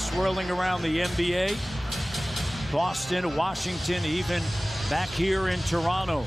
swirling around the NBA. Boston, Washington, even back here in Toronto.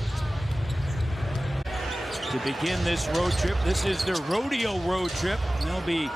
To begin this road trip, this is the rodeo road trip. They'll be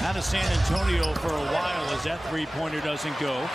out of San Antonio for a while as that three-pointer doesn't go.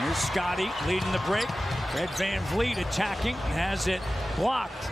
Here's Scottie leading the break. Red Van Vliet attacking, has it blocked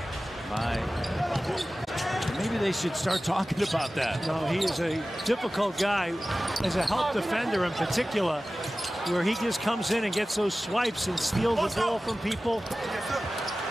by. They should start talking about that. No, he is a difficult guy as a help defender in particular, where he just comes in and gets those swipes and steals the ball from people.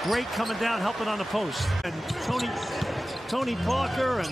Great coming down, helping on the post. And Tony, Tony Parker and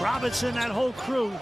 Robinson, that whole crew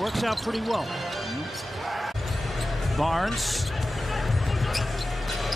works out pretty well. Barnes.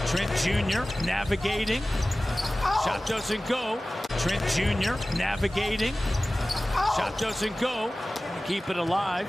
Trent Jr. navigating. Shot doesn't go. Trent Jr. navigating. Shot doesn't go. Keep it alive.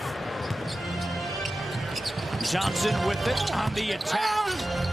Johnson with it on the attack.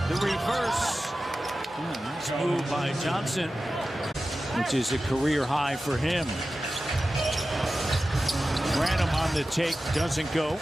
The reverse. Nice move by Johnson, which is a career high for him. Branham on the take doesn't go.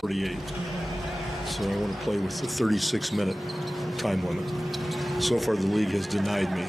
48. So I want to play with the 36 minute time limit. So far, the league has denied me.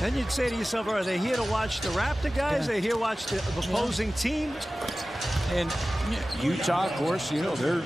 Then you'd say to yourself, are they here to watch the Raptor guys? Yeah. They here to watch the opposing yeah. team? And Utah, of course, you know, they're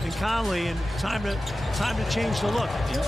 and Conley, and time to time to change the look. Yep.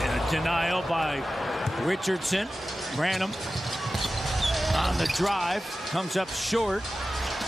And a denial by Richardson. Branham on the drive comes up short,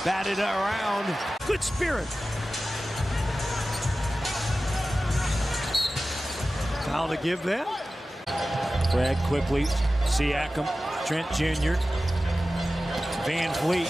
batted around. Good spirit. Foul to give there. Fred quickly, Siakam, Trent Jr., Van Vliet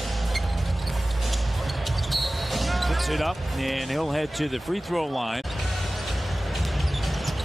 puts it up, and he'll head to the free throw line.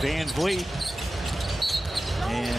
VanVleet. And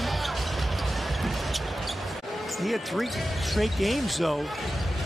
he had three straight games, though,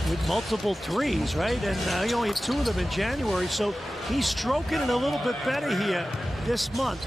with multiple threes, right? And uh, he only had two of them in January, so he's stroking it a little bit better here this month.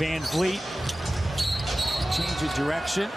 Van Vliet change of direction.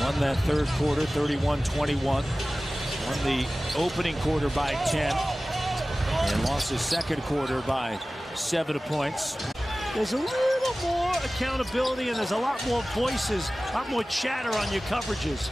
Won that third quarter, 31-21. Won the opening quarter by 10. And lost the second quarter by seven points. There's a little more accountability and there's a lot more voices, a lot more chatter on your coverages.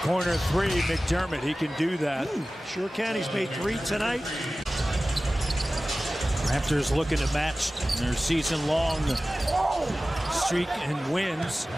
Corner three, McDermott, he can do that. Ooh, sure can, he's made three tonight. Raptors looking to match their season-long streak and wins.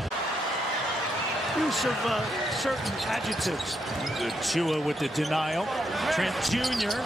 Use of uh, certain adjectives. Achiuwa with the denial. Trent Jr.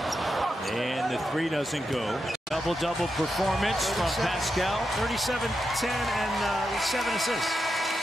And the three doesn't go. Double-double performance from Pascal. 37, 10, and uh, 7 assists.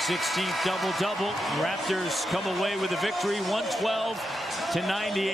16th double-double. Raptors come away with a victory, 112 to 98.